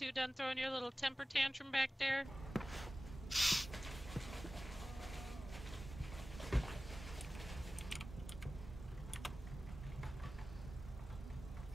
two done throwing your little temper tantrum back there?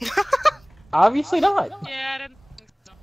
Obviously not. Yeah, I didn't think so.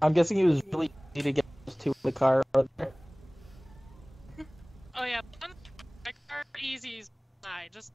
I'm guessing it was really easy to get those two in the car right there. Oh yeah, my car easy as. Just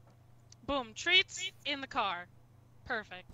boom, treats in the car. Perfect.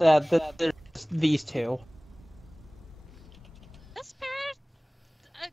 Uh, that, that there's these two. This spirit, I, uh,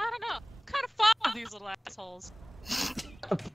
I don't know. Kind of fond of these little assholes.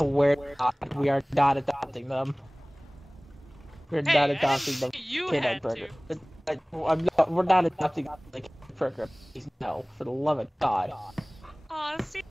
Swear to God, we are not adopting them. We're Hey, not adopting them. you Canine had burger. to. I'm not, we're not adopting the canine burger. Please, no, for the love of God. Aw, see,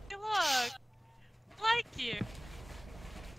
look, like you.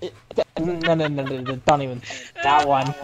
It- no, no, no, no, don't even. That one.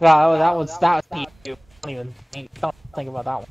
Wow, that one's that was you. Don't even. Don't think about that one.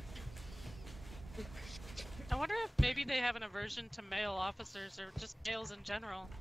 I wonder if maybe they have an aversion to male officers or just males in general.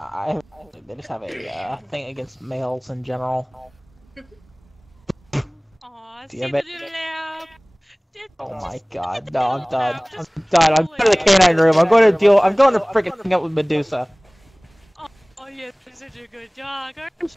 I, I they just have a uh, thing against males in general. Aw, see the lab. It Oh my god, no, I'm done. I'm oh, done. I'm going to the canine room. I'm going to deal. I'm going to oh, freaking hang out with Medusa. Oh, yeah, you're such a good dog, aren't you?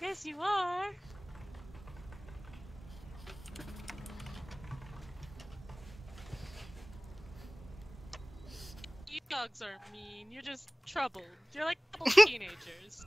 Yes, you are. You dogs aren't mean. You're just troubled. You're like little teenagers.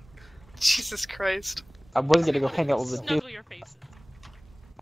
Jesus Christ. I was gonna go hang out with Medusa. Snuggle your faces.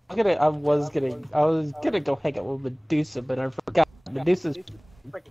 I was gonna. I was gonna. I was gonna go hang out with Medusa, but I forgot. Medusa's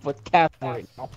with Catherine right now.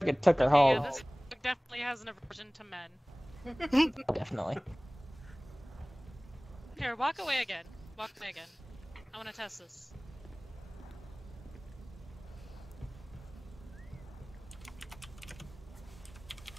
Freaking took her Yeah, home. this dog definitely has an aversion to men. Definitely. Here, walk away again. Walk away again. I want to test this.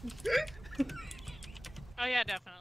Oh yeah, definitely.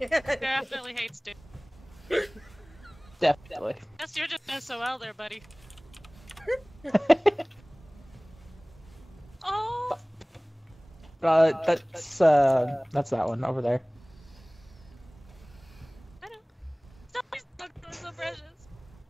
Definitely hates dude. Definitely. Yes, you're just SOL there, buddy. Oh, Uh, that's uh, that's that one over there. I know. Stop these dogs are so precious.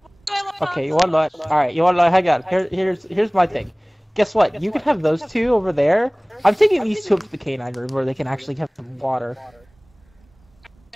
Why do I love Okay, you want so to? All right, you want to? Hang on. Here, here's here's my thing. Guess what? You can have those two over there. I'm taking these two up to the canine room where they can actually have some water.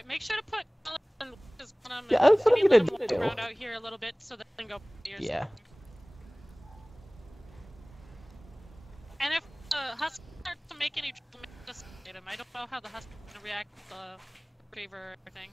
Make sure to put Ella and Lucas on them. Yeah, that's what maybe I'm gonna walk do. around out here a little bit so they can go Yeah. something. And if the husky starts to make any trouble, just hit him. I don't know how the husky's gonna react to the retriever thing.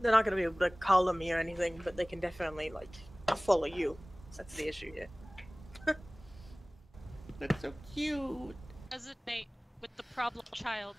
They're not gonna be able to collar me or anything, but they can definitely like follow you. That's the issue here. That's so cute. Hesitate with the problem child.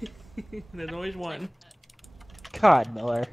That they- There's always one. God, Miller.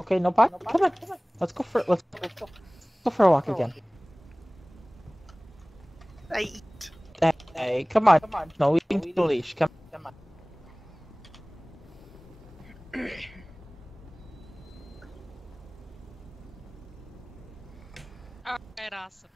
Okay, no bot. Come on, let's go for let's go for a walk again. I eat. Hey, come on. come on. No, we need the leash. Come. Alright, awesome.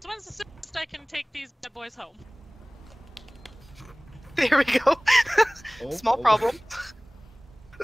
So when's the soonest I can take these bad boys home? There we go. Oh, Small oh. problem.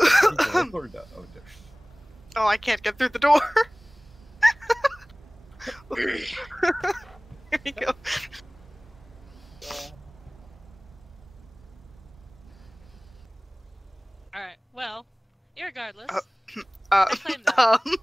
Oh, or no- oh, there. I can't get through the door. Here we go. Alright, well, irregardless, Uh, Uh, I claim that. um, so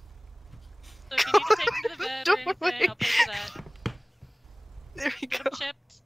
if you need to take them to the vet or Don't anything, worry. I'll pay for that. there we Get go. them chipped.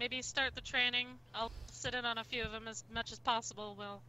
Maybe start the training. I'll sit in on a few of them as much as possible. Well,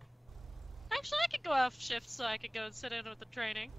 actually, I could go off shift so I could go and sit in with the training.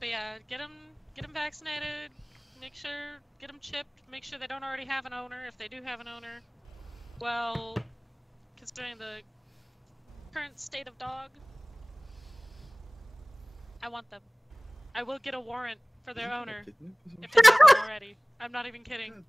But yeah, get them, get them vaccinated. Make sure, get them chipped. Make sure they don't already have an owner. If they do have an owner, well, considering the current state of dog, I want them. I will get a warrant for their owner if they haven't already. I'm not even kidding.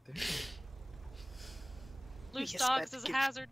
Loose Yes, dogs is a hazard.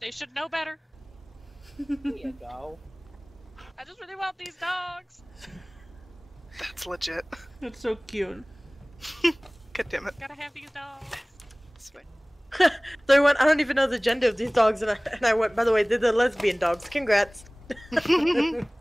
They should know better. There you go. I just really want these dogs. That's legit. That's so cute. God damn it. Gotta have these dogs. This way. So I went, I don't even know the gender of these dogs, and I, and I went, by the way, they're the lesbian dogs. Congrats.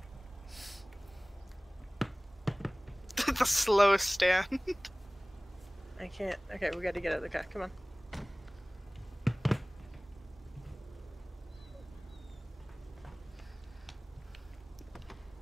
the slow stand. I can't. Okay, we gotta get out of the car. Come on.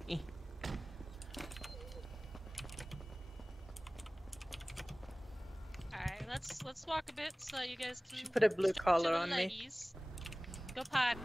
Eh. Alright, let's let's walk a bit so you guys can Should put a blue collar on me. Go pod.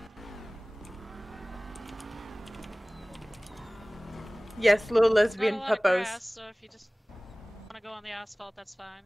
Yes, little lesbian a lot of puppos. grass, so if you just wanna go on the asphalt, that's fine.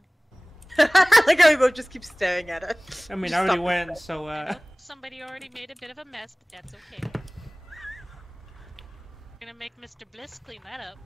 like how we both just keep staring at it. I mean, Just I already stop. went, so uh. somebody already made a bit of a mess, but that's okay. Gonna make Mr. Bliss clean that up.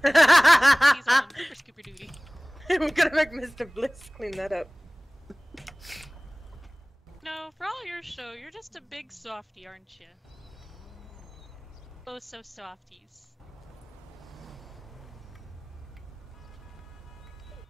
He's on super scooper duty. We're gonna make Mr. Bliss clean that up. No, for all your show, you're just a big softy, aren't you? Oh, so softies.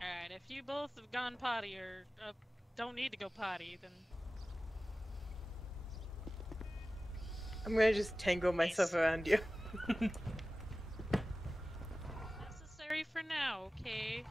Alright, if you both have gone potty or uh, don't need to go potty, then I'm gonna just tangle myself Nice. around you. necessary for now, okay?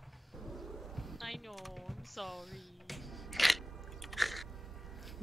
I know, I'm sorry.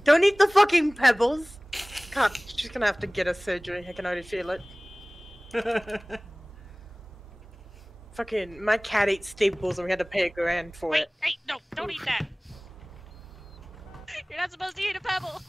Don't eat the fucking pebbles. God, she's gonna have to get a surgery. I can already feel it. Fucking, my cat ate staples and we had to pay a grand for Wait, it. hey, no, don't eat that! You're not supposed to eat a pebble!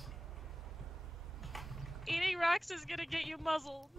Eating rocks is gonna get you muzzled.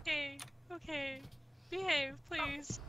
Okay, okay. Behave, please.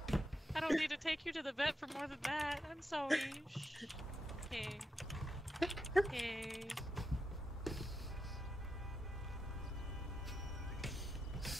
I don't need to take you to the vet for more than that. I'm sorry. Shh. Okay. Okay.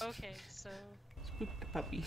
Okay, so Spook the puppy.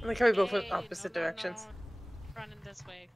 I like how we both went opposite no, no, directions. no. Running this way.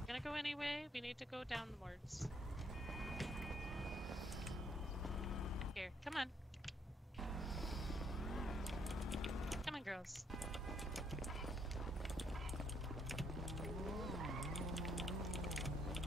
We're Gonna go anyway. We need to go downwards. Here, come on. Come on, girls.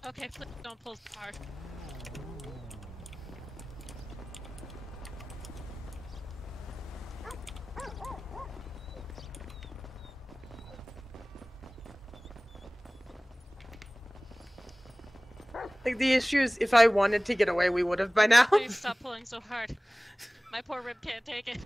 Okay, flip. Don't pull hard. Like the issue is, if I wanted to get away, we would have by now. Please stop pulling so hard. My poor rib can't take it.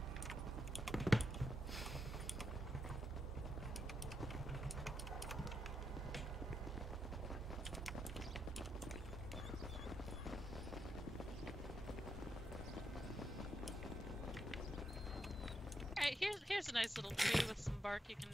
Alright, here's here's a nice little tree with some bark you can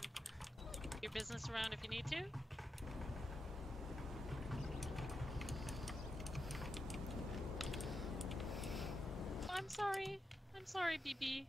your business around if you need to. Oh, I'm sorry. I'm sorry, BB.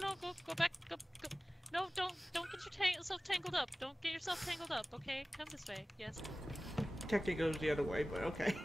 No, go go back. Go go. No, don't don't get your yourself tangled up. Don't get yourself tangled up. Okay, come this way. Yes. Technically goes the other way, but okay.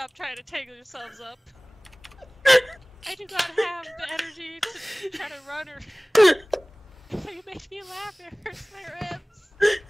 Stop trying to tangle yourselves up. I do not have the energy to try to run or. you make me laugh. It hurts my ribs.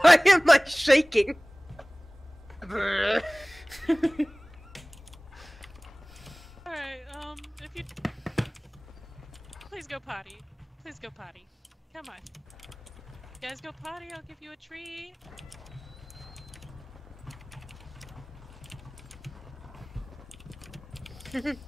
Why am I shaking? Alright, um, if you. Please go potty. Please go potty. Come on. You guys go potty, I'll give you a treat.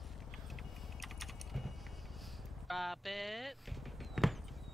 Drop it.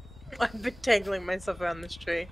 I've been tangling myself around this tree.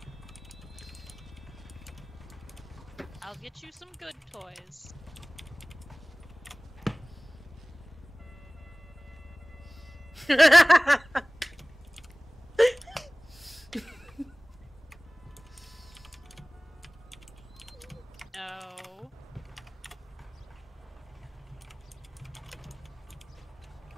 I'll get you some good toys.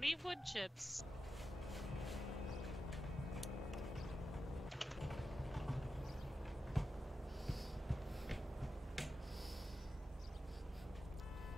don't eat wood chips.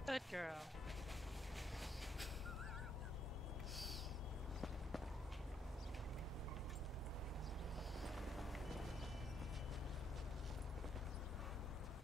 Good girl.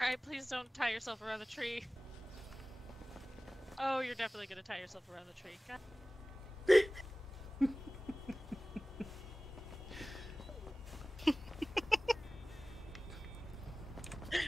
Alright, please don't tie yourself around the tree. Oh, you're definitely gonna tie yourself around the tree. God.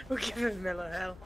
We'll give him Miller hell.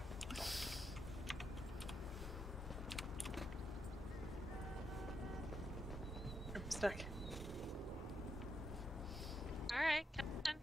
I'm stuck. Alright, come on.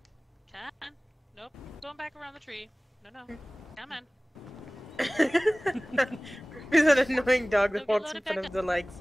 Come on. Nope. Going back around the tree. No, no. Hmm. Come on. He's an annoying dog that walks in front of the legs.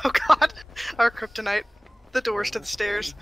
Oh god. Our kryptonite. The doors to the stairs.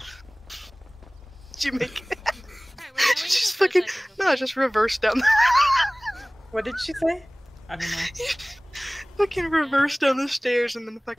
Did you make it? Alright, we're gonna wait just fucking. No, okay? just reverse down the. what did she say? I don't know. fucking reverse down the stairs and then fuck.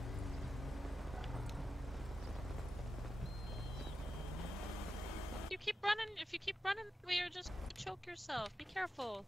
You keep running. If you keep running, well, you're just gonna choke yourself. Be careful.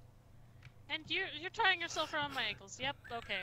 And tying yourself around my ankles. Yep. Okay.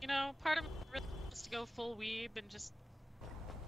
You know, part of really wants to go full weeb and just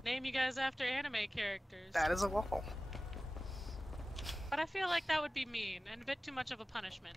name you guys after anime characters. That is a wall. But I feel like that would be mean and a bit too much of a punishment.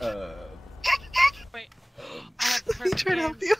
Uh, Wait, I have the He perfect tried to help names. you.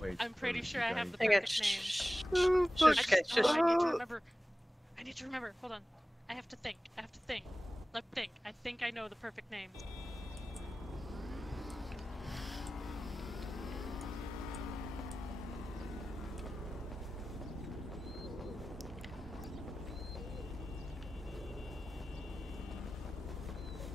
wait. I'm pretty oh, sure I have the Hang on. perfect Shh, names. shh, shh, fuck. I just, shh, oh, I need to remember. I need to remember. Hold on. I have to think. I have to think. Let me think. I think I know the perfect names.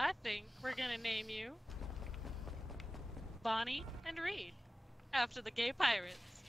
I think we're gonna name you Bonnie and Reed after the gay pirates.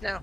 No.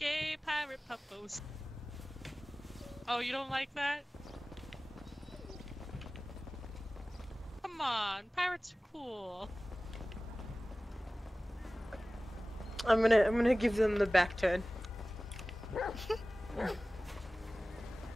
Gay pirate puppos. Oh, you don't like that? Come on, pirates are cool. I'm gonna I'm gonna give them the back turn.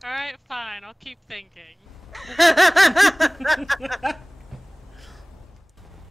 Alright, fine, I'll keep thinking.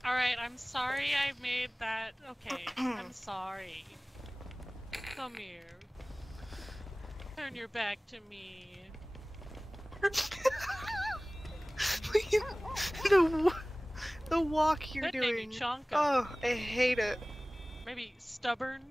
Alright, I'm sorry I made that. Okay, I'm sorry. Come here. Turn your back to me. the, the walk you're Could name you doing. Chonka. Oh, I hate it. Maybe stubborn.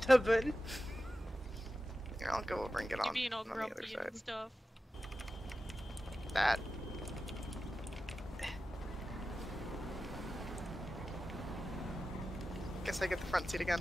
Stubborn. Here, I'll go over and get You on, being all on the other grumpy side. and stuff. That. Guess I get the front seat again.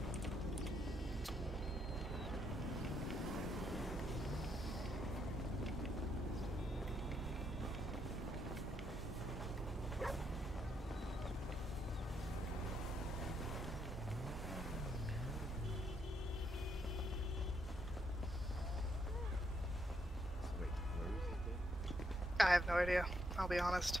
I have no idea. I'll be honest.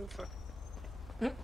Oh, fuck. Alrighty,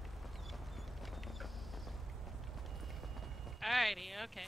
okay.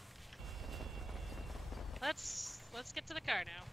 Let's let's get to the car now.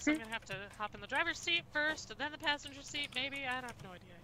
Guess I'm gonna have to hop in the driver's seat first, and then the passenger seat. Maybe I don't have no idea.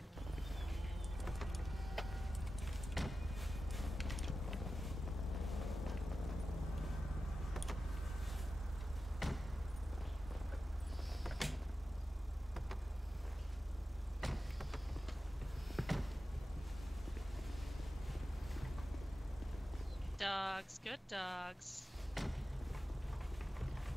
Dogs, good dogs.